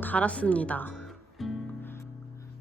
저 이거 달았습니다.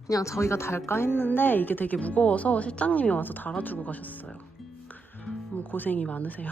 그냥 저희가 달까 했는데 이게 되게 무거워서 실장님이 와서 달아주고 가셨어요. 고생이 많으세요.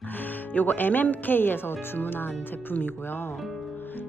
요거 MMK에서 주문한 제품이고요.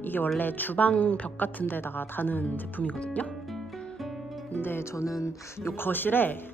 이게 원래 주방 벽 같은 데다가 다는 제품이거든요. 근데 저는 요 거실에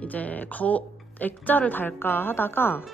이제 거 액자를 달까 하다가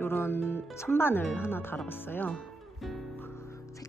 요런 선반을 하나 달아봤어요.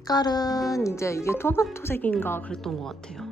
색깔은 이제 이게 토마토색인가 그랬던 것 같아요.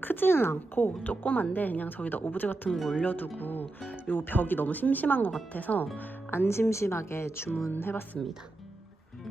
크지는 않고 조그만데 그냥 저기다 오브제 같은 거 올려두고 요 벽이 너무 심심한 것 같아서 안 심심하게 주문해봤습니다.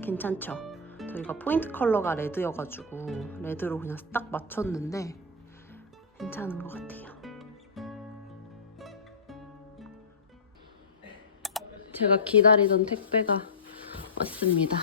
괜찮죠? 저희가 포인트 컬러가 레드여가지고 레드로 그냥 딱 맞췄는데 괜찮은 것 같아요. 제가 기다리던 택배가 왔습니다.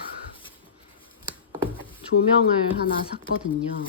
조명을 하나 샀거든요.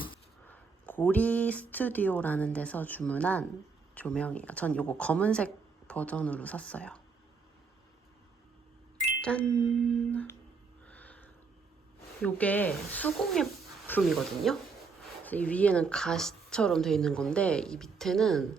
고리 스튜디오라는 데서 주문한 조명이에요. 전 이거 검은색 버전으로 샀어요. 짠! 요게 수공예품이거든요. 이 위에는 가시처럼 되어 있는 건데 이 밑에는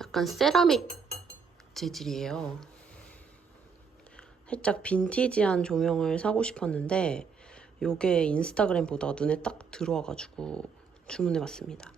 약간 세라믹 재질이에요. 살짝 빈티지한 조명을 사고 싶었는데 요게 인스타그램보다 눈에 딱 들어와가지고 주문해봤습니다.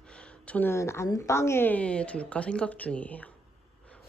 저는 안방에 둘까 생각 중이에요.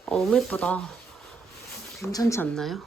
어, 너무 예쁘다. 괜찮지 않나요?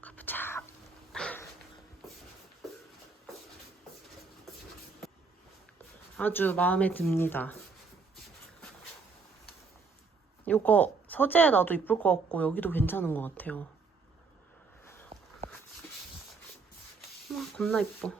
가보자. 아주 마음에 듭니다. 이거 서재에 놔도 이쁠 것 같고 여기도 괜찮은 것 같아요. 와, 겁나 이뻐.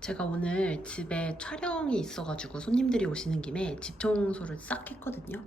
제가 오늘 집에 촬영이 있어가지고 손님들이 오시는 김에 집 청소를 싹 했거든요.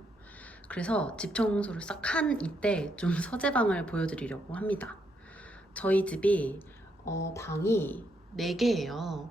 그래서 집 청소를 싹 한 이때 좀 서재방을 보여드리려고 합니다. 저희 집이 어, 방이 4개예요.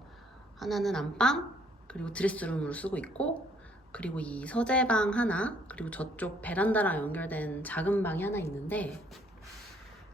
하나는 안방, 그리고 드레스룸으로 쓰고 있고, 그리고 이 서재방 하나, 그리고 저쪽 베란다랑 연결된 작은 방이 하나 있는데,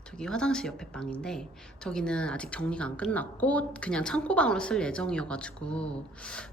저기 화장실 옆에 방인데, 저기는 아직 정리가 안 끝났고, 그냥 창고방으로 쓸 예정이어가지고,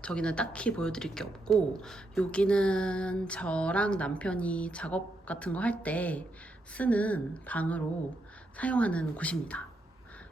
저기는 딱히 보여드릴 게 없고, 여기는 저랑 남편이 작업 같은 거 할 때 쓰는 방으로 사용하는 곳입니다.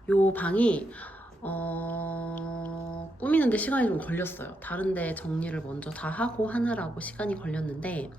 요 방이 어... 꾸미는데 시간이 좀 걸렸어요. 다른데 정리를 먼저 다 하고 하느라고 시간이 걸렸는데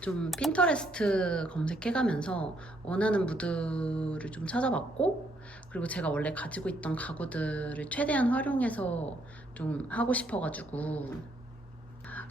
좀 핀터레스트 검색해가면서 원하는 무드를 좀 찾아봤고 그리고 제가 원래 가지고 있던 가구들을 최대한 활용해서 좀 하고 싶어가지고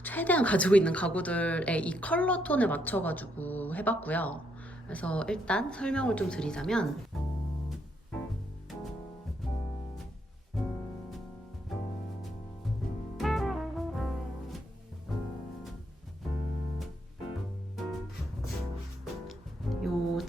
최대한 가지고 있는 가구들의 이 컬러 톤에 맞춰가지고 해봤고요. 그래서 일단 설명을 좀 드리자면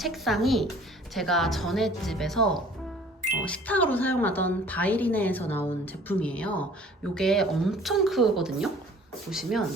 책상이 제가 전에 집에서 어, 식탁으로 사용하던 바이리네에서 나온 제품이에요. 요게 엄청 크거든요. 보시면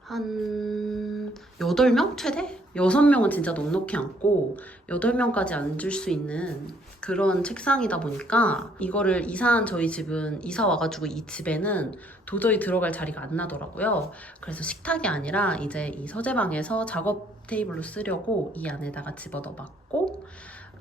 한 8명 최대? 6명은 진짜 넉넉히 앉고 8명까지 앉을 수 있는 그런 책상이다 보니까 이거를 이사한 저희 집은 이사 와가지고 이 집에는 도저히 들어갈 자리가 안 나더라고요. 그래서 식탁이 아니라 이제 이 서재방에서 작업 테이블로 쓰려고 이 안에다가 집어넣어봤고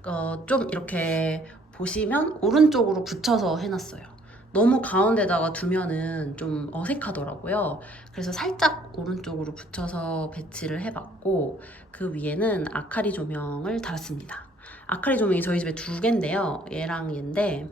어, 좀 이렇게 보시면 오른쪽으로 붙여서 해놨어요. 너무 가운데다가 두면은 좀 어색하더라고요. 그래서 살짝 오른쪽으로 붙여서 배치를 해봤고 그 위에는 아카리 조명을 달았습니다. 아카리 조명이 저희 집에 두 개인데요. 얘랑 얘인데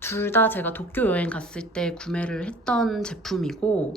둘 다 제가 도쿄 여행 갔을 때 구매를 했던 제품이고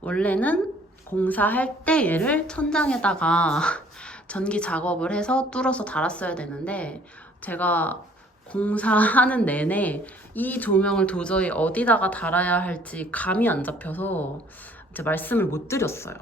원래는 공사할 때 얘를 천장에다가 전기 작업을 해서 뚫어서 달았어야 되는데 제가 공사하는 내내 이 조명을 도저히 어디다가 달아야 할지 감이 안 잡혀서 이제 말씀을 못 드렸어요.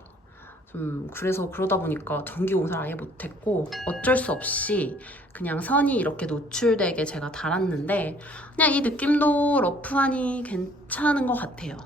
좀 그래서 그러다 보니까 전기 공사를 아예 못했고 어쩔 수 없이 그냥 선이 이렇게 노출되게 제가 달았는데 그냥 이 느낌도 러프하니 괜찮은 것 같아요.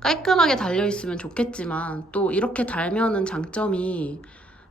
깔끔하게 달려 있으면 좋겠지만 또 이렇게 달면은 장점이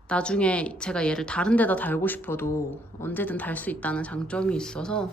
나중에 제가 얘를 다른 데다 달고 싶어도 언제든 달 수 있다는 장점이 있어서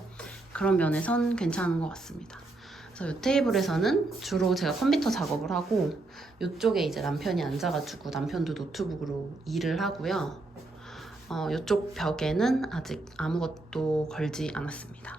그런 면에선 괜찮은 것 같습니다. 그래서 이 테이블에서는 주로 제가 컴퓨터 작업을 하고 이쪽에 이제 남편이 앉아가지고 남편도 노트북으로 일을 하고요. 어, 이쪽 벽에는 아직 아무것도 걸지 않았습니다.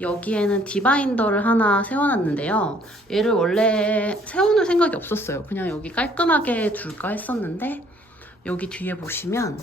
여기에는 디바인더를 하나 세워놨는데요. 얘를 원래 세워놓을 생각이 없었어요. 그냥 여기 깔끔하게 둘까 했었는데 여기 뒤에 보시면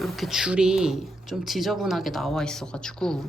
이렇게 줄이 좀 지저분하게 나와 있어가지고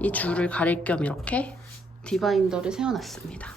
이 줄을 가릴 겸 이렇게 디바인더를 세워놨습니다.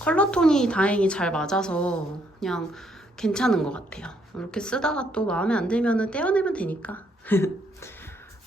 컬러 톤이 다행히 잘 맞아서 그냥 괜찮은 것 같아요. 이렇게 쓰다가 또 마음에 안 들면 떼어내면 되니까.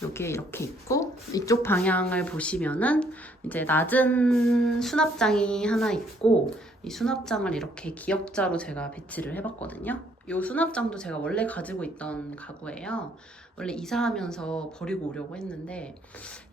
여기에 이렇게 있고 이쪽 방향을 보시면은 이제 낮은 수납장이 하나 있고 이 수납장을 이렇게 기역자로 제가 배치를 해봤거든요. 이 수납장도 제가 원래 가지고 있던 가구예요. 원래 이사하면서 버리고 오려고 했는데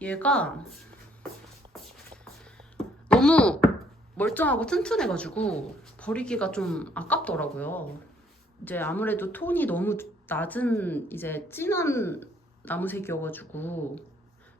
얘가 너무 멀쩡하고 튼튼해가지고 버리기가 좀 아깝더라고요. 이제 아무래도 톤이 너무 낮은 이제 진한 나무색이어가지고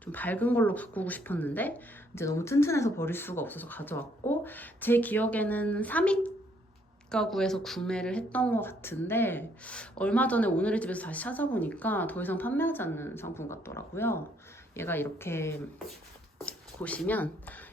좀 밝은 걸로 바꾸고 싶었는데 이제 너무 튼튼해서 버릴 수가 없어서 가져왔고 제 기억에는 삼익 가구에서 구매를 했던 것 같은데 얼마 전에 오늘의 집에서 다시 찾아보니까 더 이상 판매하지 않는 상품 같더라고요. 얘가 이렇게 보시면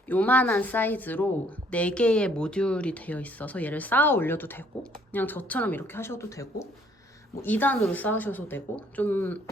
요만한 사이즈로 4개의 모듈이 되어 있어서 얘를 쌓아 올려도 되고 그냥 저처럼 이렇게 하셔도 되고 뭐 2단으로 쌓으셔도 되고 좀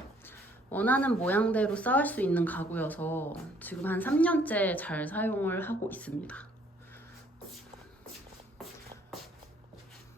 원하는 모양대로 쌓을 수 있는 가구여서 지금 한 3년째 잘 사용을 하고 있습니다.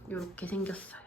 이렇게 생겼어요.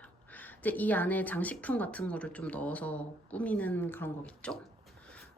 이제 이 안에 장식품 같은 거를 좀 넣어서 꾸미는 그런 거겠죠?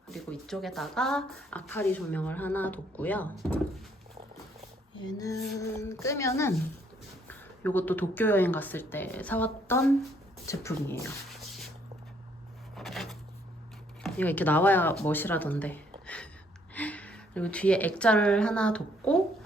그리고 이쪽에다가 아카리 조명을 하나 뒀고요. 얘는 끄면은 이것도 도쿄 여행 갔을 때 사왔던 제품이에요. 얘가 이렇게 나와야 멋이라던데. 그리고 뒤에 액자를 하나 뒀고,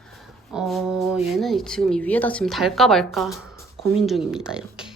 어, 얘는 지금 이 위에다 지금 달까 말까 고민 중입니다. 이렇게.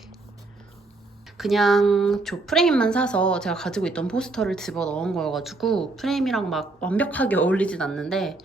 그냥 저 프레임만 사서 제가 가지고 있던 포스터를 집어 넣은 거여가지고 프레임이랑 막 완벽하게 어울리진 않는데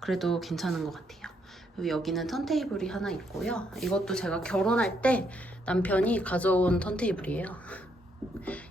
그래도 괜찮은 것 같아요. 여기는 턴테이블이 하나 있고요. 이것도 제가 결혼할 때 남편이 가져온 턴테이블이에요.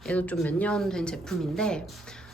얘도 좀 몇 년 된 제품인데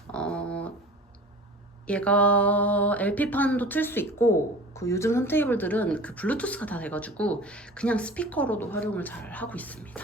어, 얘가 LP판도 틀 수 있고 그 요즘 턴테이블들은 그 블루투스가 다 돼가지고 그냥 스피커로도 활용을 잘 하고 있습니다.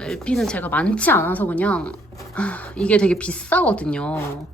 LP는 제가 많지 않아서 그냥 아, 이게 되게 비싸거든요.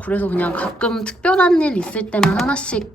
그래서 그냥 가끔 특별한 일 있을 때만 하나씩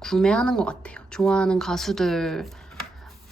구매하는 것 같아요. 좋아하는 가수들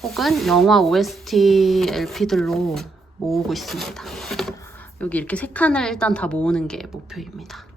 혹은 영화 OST LP들로 모으고 있습니다. 여기 이렇게 세 칸을 일단 다 모으는 게 목표입니다.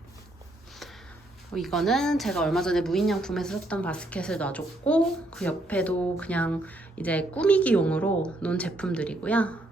어, 이거는 제가 얼마 전에 무인양품에서 샀던 바스켓을 놔줬고 그 옆에도 그냥 이제 꾸미기용으로 놓은 제품들이고요.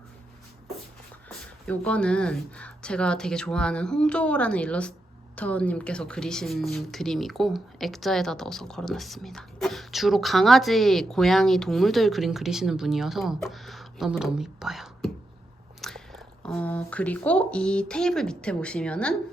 요거는 제가 되게 좋아하는 홍조라는 일러스터님께서 그리신 그림이고 액자에다 넣어서 걸어놨습니다. 주로 강아지, 고양이, 동물들 그림 그리시는 분이어서 너무너무 이뻐요. 어, 그리고 이 테이블 밑에 보시면은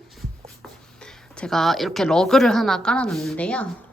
제가 이렇게 러그를 하나 깔아놨는데요.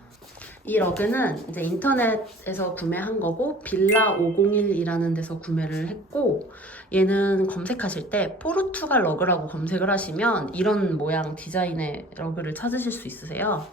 이 러그는 이제 인터넷에서 구매한 거고 빌라 501이라는 데서 구매를 했고 얘는 검색하실 때 포르투갈 러그라고 검색을 하시면 이런 모양 디자인의 러그를 찾으실 수 있으세요.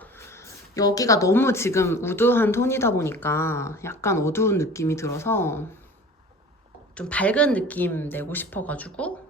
여기가 너무 지금 우드한 톤이다 보니까 약간 어두운 느낌이 들어서 좀 밝은 느낌 내고 싶어가지고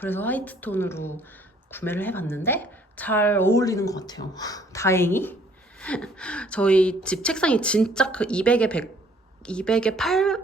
그래서 화이트 톤으로 구매를 해봤는데 잘 어울리는 것 같아요. 다행히. 저희 집 책상이 진짜 그 200에 100, 200에 8,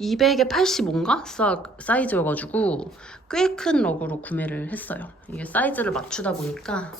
200에 85인가? 사, 사이즈여가지고 꽤큰 러그로 구매를 했어요. 이게 사이즈를 맞추다 보니까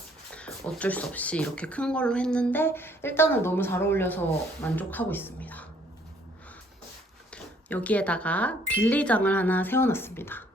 어쩔 수 없이 이렇게 큰 걸로 했는데 일단은 너무 잘 어울려서 만족하고 있습니다. 여기에다가 빌리장을 하나 세워놨습니다.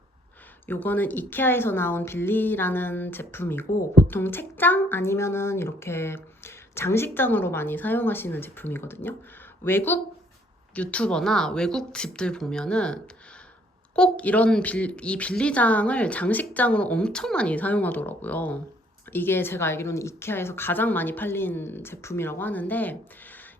요거는 이케아에서 나온 빌리라는 제품이고 보통 책장 아니면은 이렇게 장식장으로 많이 사용하시는 제품이거든요. 외국 유튜버나 외국 집들 보면은 꼭 이런 빌, 이 빌리장을 장식장으로 엄청 많이 사용하더라고요. 이게 제가 알기로는 이케아에서 가장 많이 팔린 제품이라고 하는데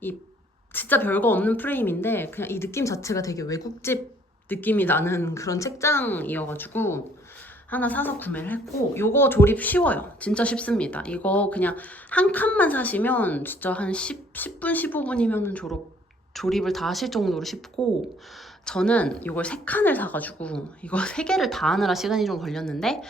이 진짜 별거 없는 프레임인데 그냥 이 느낌 자체가 되게 외국집 느낌이 나는 그런 책장이어가지고 하나 사서 구매를 했고 요거 조립 쉬워요. 진짜 쉽습니다. 이거 그냥 한 칸만 사시면 진짜 한 10, 10분, 15분이면 졸업, 조립을 다 하실 정도로 쉽고 저는 이걸 세 칸을 사가지고 이거 세 개를 다 하느라 시간이 좀 걸렸는데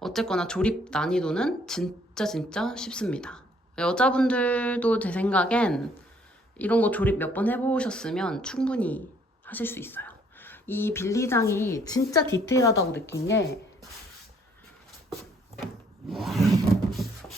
어쨌거나 조립 난이도는 진짜 진짜 쉽습니다. 여자분들도 제 생각엔 이런 거 조립 몇 번 해보셨으면 충분히 하실 수 있어요. 이 빌리장이 진짜 디테일하다고 느낀 게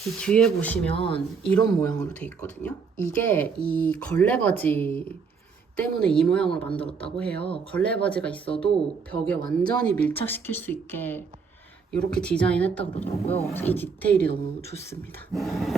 이 뒤에 보시면 이런 모양으로 돼 있거든요. 이게 이 걸레바지 때문에 이 모양으로 만들었다고 해요. 걸레바지가 있어도 벽에 완전히 밀착시킬 수 있게 이렇게 디자인했다 그러더라고요. 이 디테일이 너무 좋습니다.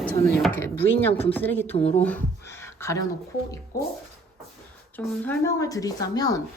저는 이렇게 무인양품 쓰레기통으로 가려놓고 있고 좀 설명을 드리자면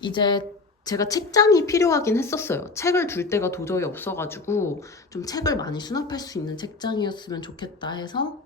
이제 제가 책장이 필요하긴 했었어요. 책을 둘 데가 도저히 없어가지고 좀 책을 많이 수납할 수 있는 책장이었으면 좋겠다 해서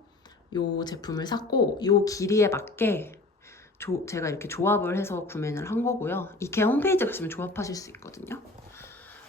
이 제품을 샀고 이 길이에 맞게 조- 제가 이렇게 조합을 해서 구매를 한 거고요. 이케아 홈페이지 가시면 조합하실 수 있거든요.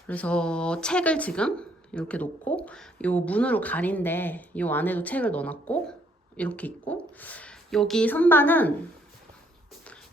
그래서 책을 지금 이렇게 놓고 이 문으로 가린데 이 안에도 책을 넣어놨고 이렇게 있고 여기 선반은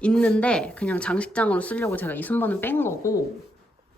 있는데 그냥 장식장으로 쓰려고 제가 이 선반은 뺀 거고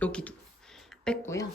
여기도 뺐고요.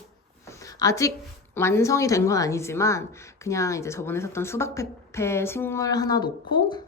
아직 완성이 된 건 아니지만 그냥 이제 저번에 샀던 수박 페페 식물 하나 놓고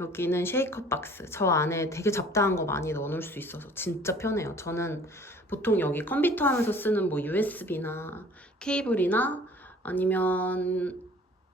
여기는 쉐이커 박스. 저 안에 되게 잡다한 거 많이 넣어놓을 수 있어서 진짜 편해요. 저는 보통 여기 컴퓨터 하면서 쓰는 뭐 USB나 케이블이나 아니면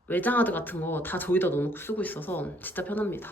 외장하드 같은 거 다 저기다 넣어놓고 쓰고 있어서 진짜 편합니다.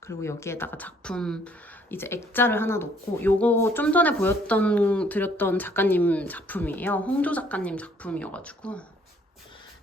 그리고 여기에다가 작품 이제 액자를 하나 넣고 요거 좀 전에 보였던 드렸던 작가님 작품이에요. 홍조 작가님 작품이어가지고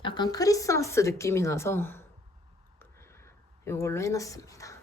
약간 크리스마스 느낌이 나서 이걸로 해놨습니다.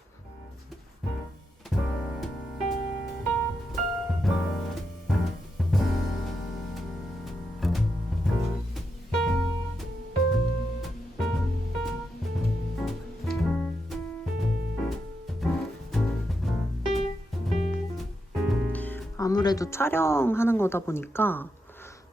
아무래도 촬영하는 거다 보니까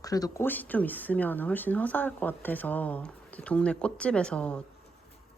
그래도 꽃이 좀 있으면 훨씬 화사할 것 같아서 동네 꽃집에서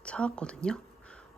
사왔거든요.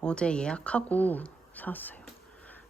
어제 예약하고 사왔어요.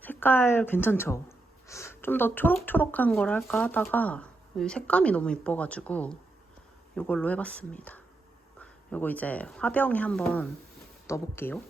색깔 괜찮죠? 좀 더 초록초록한 걸 할까 하다가 이 색감이 너무 이뻐가지고 이걸로 해봤습니다. 이거 이제 화병에 한번 넣어볼게요.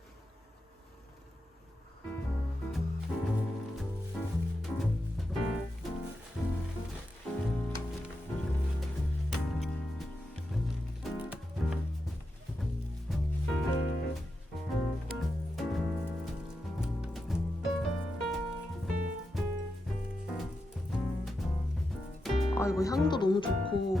아 이거 향도 너무 좋고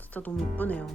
진짜 너무 이쁘네요.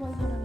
তোমার